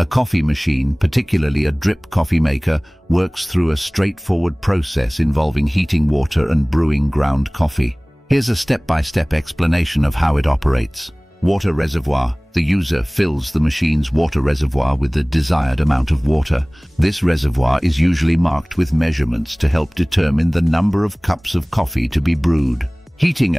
A coffee machine, particularly a drip coffee maker, works through a straightforward process involving heating water and brewing ground coffee. Here's a step-by-step explanation of how it operates. Water reservoir. The user fills the machine's water reservoir with the desired amount of water. This reservoir is usually marked with measurements to help determine the number of cups of coffee to be brewed. Heating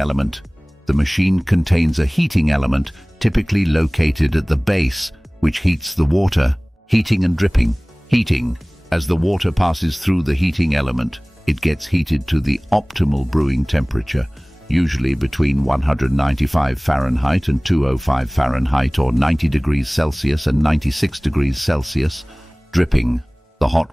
element. The machine contains a heating element, typically located at the base, which heats the water. Heating and dripping. Heating. As the water passes through the heating element, it gets heated to the optimal brewing temperature, usually between 195 Fahrenheit and 205 Fahrenheit or 90 degrees Celsius and 96 degrees Celsius. Dripping. The hot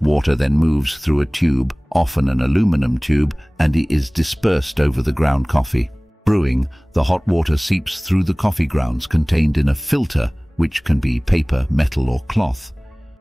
water then moves through a tube, often an aluminum tube, and it is dispersed over the ground coffee. Brewing, the hot water seeps through the coffee grounds contained in a filter which can be paper, metal or cloth.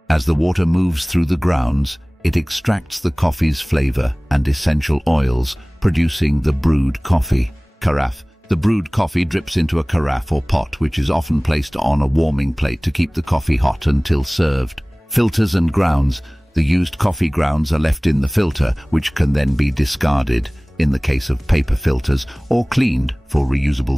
As the water moves through the grounds, it extracts the coffee's flavor and essential oils, producing the brewed coffee. Carafe. The brewed coffee drips into a carafe or pot, which is often placed on a warming plate to keep the coffee hot until served. Filters and grounds. The used coffee grounds are left in the filter, which can then be discarded, in the case of paper filters, or cleaned for reusable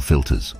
filters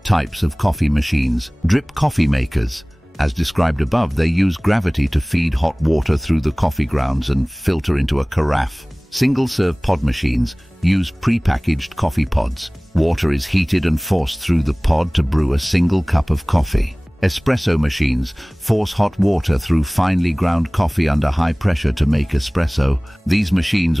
types of coffee machines. Drip coffee makers. As described above, they use gravity to feed hot water through the coffee grounds and filter into a carafe. Single-serve pod machines use pre-packaged coffee pods. Water is heated and forced through the pod to brew a single cup of coffee. Espresso machines force hot water through finely ground coffee under high pressure to make espresso. These machines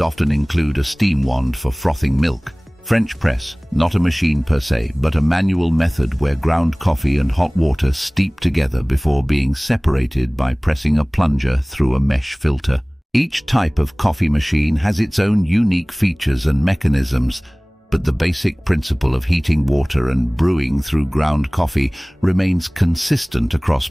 often include a steam wand for frothing milk. French press, not a machine per se, but a manual method where ground coffee and hot water steep together before being separated by pressing a plunger through a mesh filter. Each type of coffee machine has its own unique features and mechanisms, but the basic principle of heating water and brewing through ground coffee remains consistent across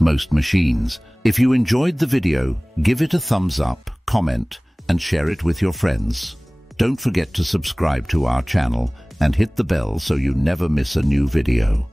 most machines. If you enjoyed the video, give it a thumbs up, comment, and share it with your friends. Don't forget to subscribe to our channel and hit the bell so you never miss a new video.